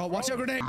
Oh, watch out, grenade!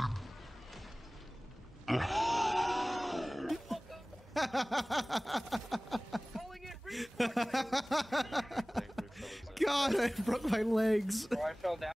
God, I broke my legs. I fell down.